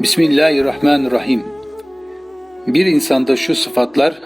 Bismillahirrahmanirrahim. Bir insanda şu sıfatlar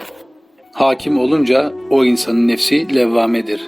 hakim olunca o insanın nefsi levvamedir.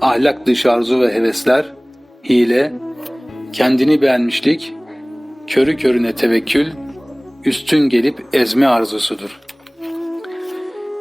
Ahlak dışı arzu ve hevesler, hile, kendini beğenmişlik, körü körüne tevekkül, üstün gelip ezme arzusudur.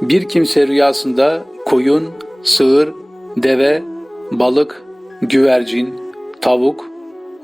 Bir kimse rüyasında koyun, sığır, deve, balık, güvercin, tavuk,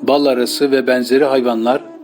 bal arısı ve benzeri hayvanlar,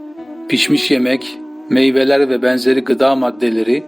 pişmiş yemek, meyveler ve benzeri gıda maddeleri,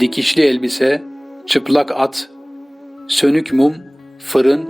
dikişli elbise, çıplak at, sönük mum, fırın,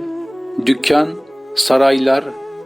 dükkan, saraylar,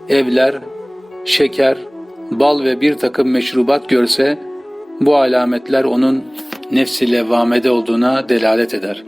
evler, şeker, bal ve bir takım meşrubat görse, bu alametler onun nefsi levvamede olduğuna delalet eder.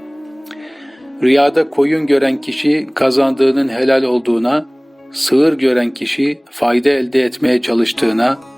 Rüyada koyun gören kişi kazandığının helal olduğuna, sığır gören kişi fayda elde etmeye çalıştığına,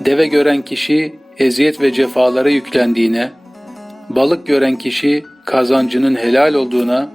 deve gören kişi eziyet ve cefalara yüklendiğine, balık gören kişi kazancının helal olduğuna,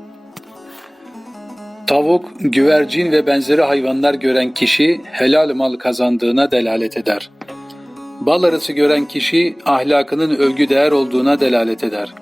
tavuk, güvercin ve benzeri hayvanlar gören kişi helal mal kazandığına delalet eder. Bal arısı gören kişi ahlakının övgü değer olduğuna delalet eder.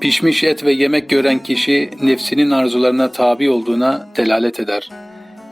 Pişmiş et ve yemek gören kişi nefsinin arzularına tabi olduğuna delalet eder.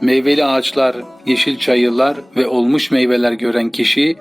Meyveli ağaçlar, yeşil çayırlar ve olmuş meyveler gören kişi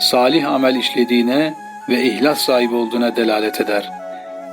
salih amel işlediğine ve ihlas sahibi olduğuna delalet eder.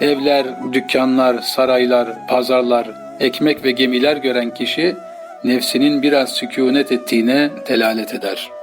Evler, dükkanlar, saraylar, pazarlar, ekmek ve gemiler gören kişi nefsinin biraz sükunet ettiğine delalet eder.''